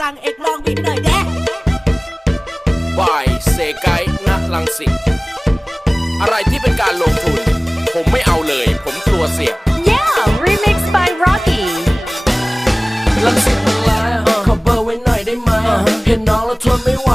จังเอกลองบีบหน่อยแด้บายเซไกณลังสิตอะไรที่เป็นการลงทุน ผมไม่เอาเลย ผมกลัวเสี่ยง Yeah, remixed by Rocky. ลังสิตมันร้ายอะขอเบอร์ไว้หน่อยได้ไหมอะเห็นน้องแล้วทนไม่ไหว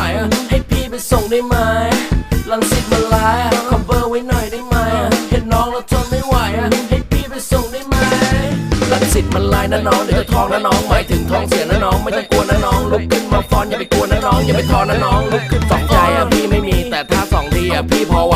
องเดี๋ยวจะท้องนะน้องหมายถึงท้องเสียนะน้องไม่ต้องกลัวนะน้องลุกขึ้นมาฟ้อนอย่าไปกลัวนะน้องอย่าไปทอนะน้องลุกขึ้นสองใจอะพี่ไม่มีแต่ถ้าสองทีอะพี่พอไหว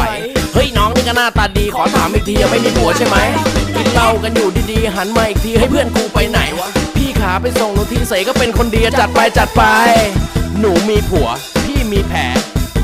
เฮ้ยน้องนี่ก็หน้าตาดีขอถามอีกทีอะไม่มีผัวใช่ไหมกินเหล้ากันอยู่ดีๆหันมาอีกทีให้เพื่อนกูไปไหนวะพี่ขาไปส่งหนูทีใส่ก็เป็นคนดีจัดไปจัดไป หนูมีผัว พี่มีแผล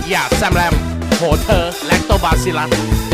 อย่าแซมแรมโหเธอแลคโตบาซิลัส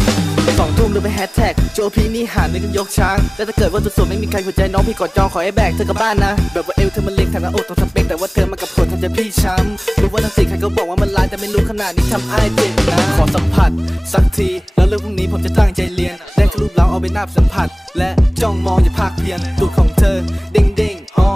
สองทุ่มหรือไปแฮชแท็กโจพีนี่หานนึกกันยกช้างแล้วถ้าเกิดว่าสุดๆไม่มีใครหัวใจน้องพี่กอดจองขอให้แบกเธอกลับบ้านนะ แบบว่าเอวเธอมันเล็กทางหน้าอกต้องสเปคแต่ว่าเธอมากับผลทำใจพี่ช้ำรู้ว่าทั้งสี่ใครก็บอกว่ามันร้ายแต่ไม่รู้ขนาดนี้ทำอ้ายเจ็บนะ ขอสัมผัส สักที แล้วเรื่องพรุ่งนี้ผมจะตั้งใจเรียนได้แค่รูปเราเอาไปนับสัมผัส และจ้องมองอย่าภาคเพียนตูดของเธอ เด้งเด้งๆอ๋อ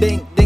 เด้งเด้ง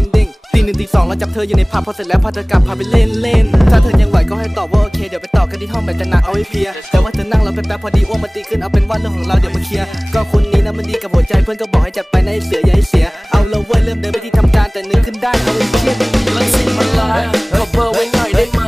แล้วจับเธออยู่ในผับพอเสร็จแล้วพาเธอกลับพาไปเล่นเล่นถ้าเธอยังไหวก็ให้ตอบว่าโอเคเดี๋ยวไปต่อกันที่ห้องแบบจะหนักเอาให้เพียแต่ว่าเธอนั่งเราแป๊บๆพอดีอ้วนมันตีขึ้นเอาเป็นว่าเรื่องของเราเดี๋ยวมาเคลียร์ก็คนนี้นะมันดีกับหัวใจเพื่อนก็บอกให้จัดไปในะให้เสืออย่าให้เสียเอาเราเว้ยเริ่มเดินไปที่ทำการแต่นึกขึ้นได้ก็เลยเครียดลังสิตมันร้ายขอเบอร์ไว้หน่อยได้ไหม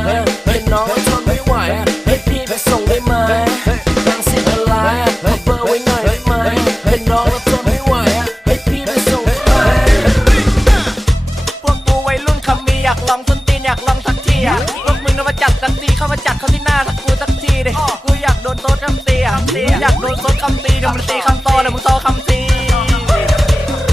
อยากลองส้นตีนอยากลองสักทีอะพวกมึงน่ะมาจัดสักทีเข้ามาจัดเขาที่หน้าสักกูสักทีดิกูอยากโดนโต๊ดคำตีอะอยากโดนโต๊ดคำตีเดี๋ยวมันตีคำโตเดี๋ยวมึงโตคำตี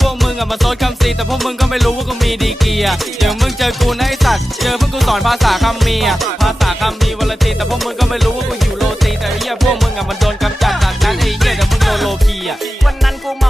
พวกมึงอะมาโซดคำซีแต่พวกมึงก็ไม่รู้ว่ากูมีดีกรีอะเดี๋ยวมึงเจอกูนะไอสัตว์เจอพวกกูสอนภาษาคำเมีอะภาษาคำมีวันละตีแต่พวกมึงก็ไม่รู้ว่ากูอยู่โรตีแต่ไอ้เหี้ยพวกมึงอะมันโดนกำจัดจากนั้นไอ้เหี้ยเดี๋ยวมึงโดนโลคีอะวันน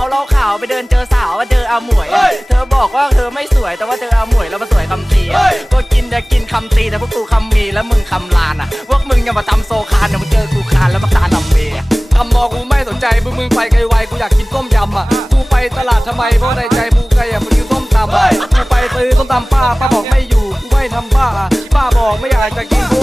เมาเหล้าขาวไปเดินเจอสาวว่าเจออาหมวย เธอบอกว่าเธอไม่สวยแต่ว่าเจออาหมวยแล้วมาสวยคำตีอะก็กินจะกินคำตีแต่พวกกูคำมีแล้วมึงคำลานอะพวกมึงอย่ามาทำโซคานอย่ามาเจอกูคานแล้วมาคานทำเมย์คำมอกูไม่สนใจมึงมึงไปไกลไวกูอยากกินต้มยำอะกูไปตลาดทำไมเพราะในใจกูไกลอะมึงกินส้มตำอะกูไปซื้อส้มตำป้าป้าบอกไม่อยู่กูไม่ทำป้าป้าบอกไม่อยากจะกิน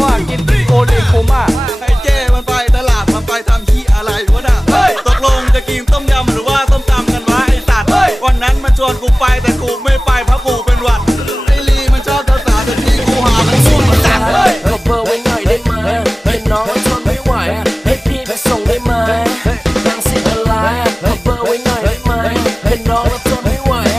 all of